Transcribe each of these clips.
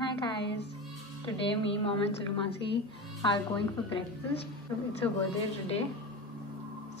Hi guys, today me, mom and Sullu Masi are going for breakfast. It's a birthday today,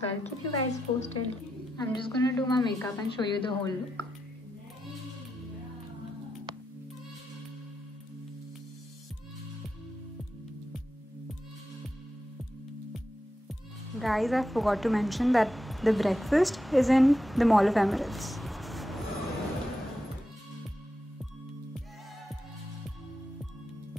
so I'll keep you guys posted. I'm just gonna do my makeup and show you the whole look. Guys, I forgot to mention that the breakfast is in the Mall of Emirates.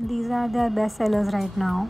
These are their best sellers right now.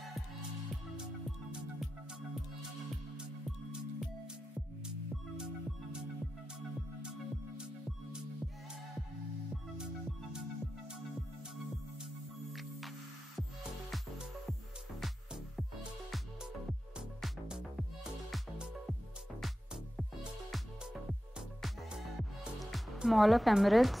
Mall of Emirates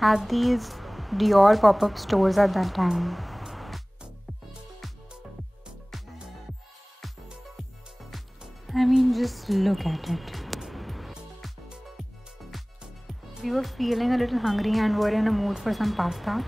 had these Dior pop up stores at that time. I mean, just look at it. We were feeling a little hungry and were in a mood for some pasta.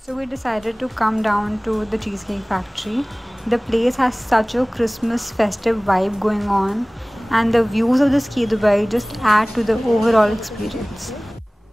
So we decided to come down to the Cheesecake Factory. The place has such a Christmas festive vibe going on, and the views of the Ski Dubai just add to the overall experience.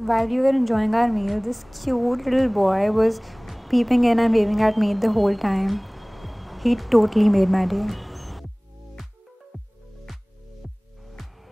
While we were enjoying our meal, this cute little boy was peeping in and waving at me the whole time. He totally made my day.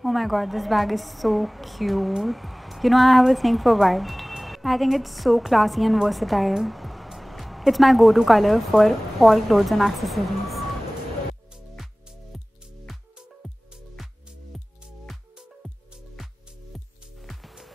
Oh my god, this bag is so cute. You know, I have a thing for white. I think it's so classy and versatile. It's my go to color for all clothes and accessories.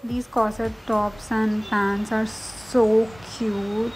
These corset tops and pants are so cute.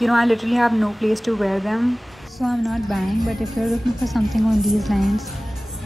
You know, I literally have no place to wear them. So I'm not buying, but if you're looking for something on these lines,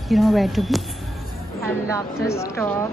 you know where to be. I love this top.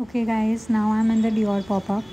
Okay guys, now I'm in the Dior pop-up.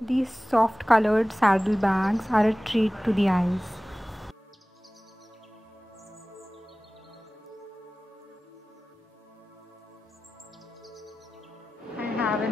These soft colored saddle bags are a treat to the eyes.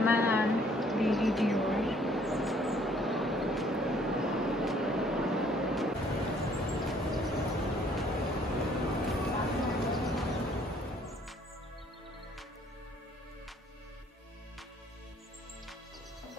Dior.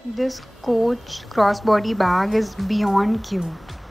This Coach crossbody bag is beyond cute.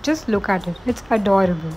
Just look at it, it's adorable.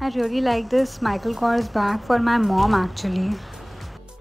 I really like this Michael Kors bag for my mom actually.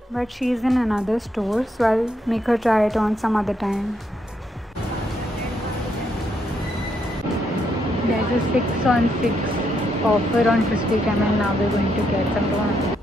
But she's in another store, so I'll make her try it on some other time. There's a 6 on 6 offer on Krispy Kreme and now we're going to get some donuts.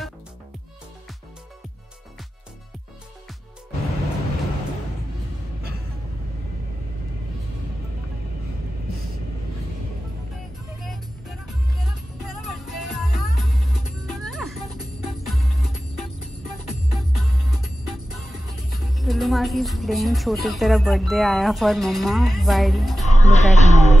Sullu Masi is playing Chotu Tera birthday आया for mama while look at mom.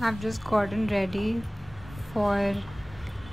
I've just gotten ready for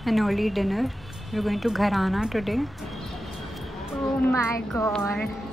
an early dinner. We're going to Gharana today. Oh my god.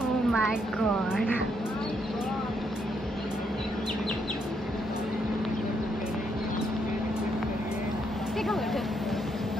Oh my god.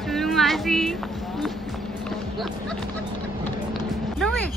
Sullu Masi. No way.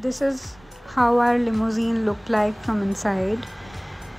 This is how our limousine looked like from inside.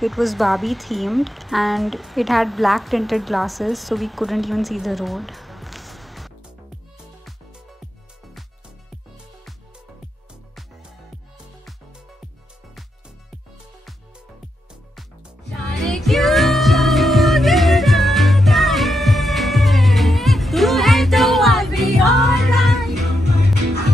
It was Barbie themed and it had black tinted glasses so we couldn't even see the road.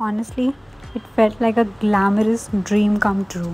Honestly, it felt like a glamorous dream come true.